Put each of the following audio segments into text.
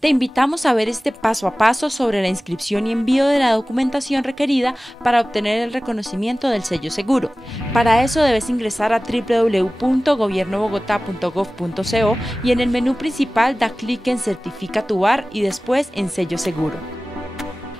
Te invitamos a ver este paso a paso sobre la inscripción y envío de la documentación requerida para obtener el reconocimiento del sello seguro. Para eso debes ingresar a www.gobiernobogotá.gov.co y en el menú principal da clic en Certifica tu bar y después en Sello seguro.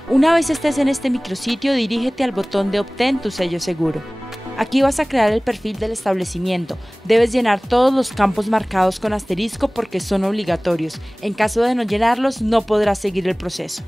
Una vez estés en este micrositio, dirígete al botón de Obtén tu sello seguro. Aquí vas a crear el perfil del establecimiento. Debes llenar todos los campos marcados con asterisco porque son obligatorios. En caso de no llenarlos, no podrás seguir el proceso.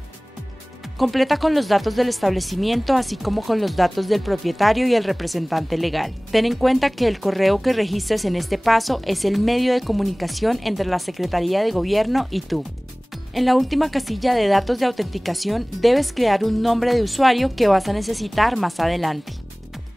Completa con los datos del establecimiento, así como con los datos del propietario y el representante legal. Ten en cuenta que el correo que registres en este paso es el medio de comunicación entre la Secretaría de Gobierno y tú. En la última casilla de datos de autenticación debes crear un nombre de usuario que vas a necesitar más adelante.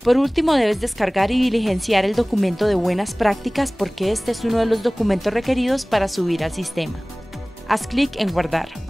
Por último, debes descargar y diligenciar el documento de buenas prácticas porque este es uno de los documentos requeridos para subir al sistema. Haz clic en Guardar.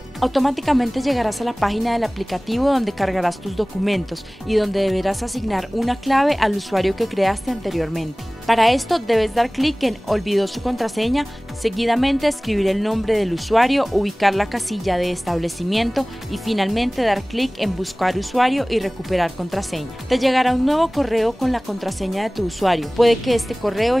Automáticamente llegarás a la página del aplicativo donde cargarás tus documentos y donde deberás asignar una clave al usuario que creaste anteriormente. Para esto debes dar clic en Olvidó su contraseña, seguidamente escribir el nombre del usuario, ubicar la casilla de establecimiento y finalmente dar clic en Buscar usuario y recuperar contraseña. Te llegará un nuevo correo con la contraseña de tu usuario. Puede que este correo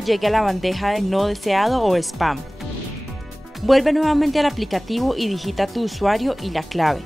llegue a la bandeja de no deseado o spam. Vuelve nuevamente al aplicativo y digita tu usuario y la clave.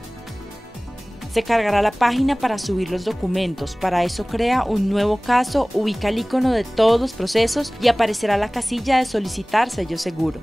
Se cargará la página para subir los documentos. Para eso crea un nuevo caso, ubica el icono de todos los procesos y aparecerá la casilla de solicitar sello seguro.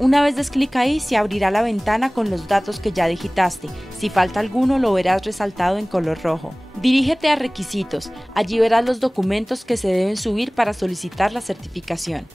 Una vez des clic ahí, se abrirá la ventana con los datos que ya digitaste. Si falta alguno, lo verás resaltado en color rojo. Dirígete a Requisitos. Allí verás los documentos que se deben subir para solicitar la certificación.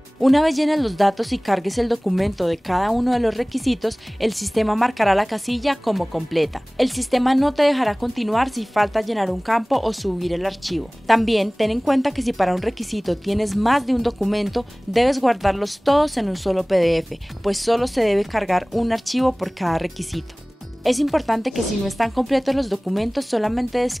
Una vez llenes los datos y cargues el documento de cada uno de los requisitos, el sistema marcará la casilla como completa. El sistema no te dejará continuar si falta llenar un campo o subir el archivo. También ten en cuenta que si para un requisito tienes más de un documento, debes guardarlos todos en un solo PDF, pues solo se debe cargar un archivo por cada requisito. Es importante que si no están completos los documentos solamente des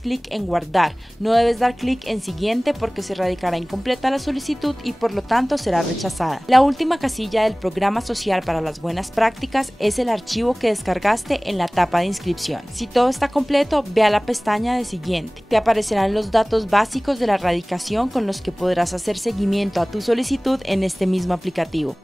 clic en guardar, no debes dar clic en siguiente porque se radicará incompleta la solicitud y por lo tanto será rechazada. La última casilla del programa social para las buenas prácticas es el archivo que descargaste en la tapa de inscripción. Si todo está completo, ve a la pestaña de siguiente. Te aparecerán los datos básicos de la radicación con los que podrás hacer seguimiento a tu solicitud en este mismo aplicativo.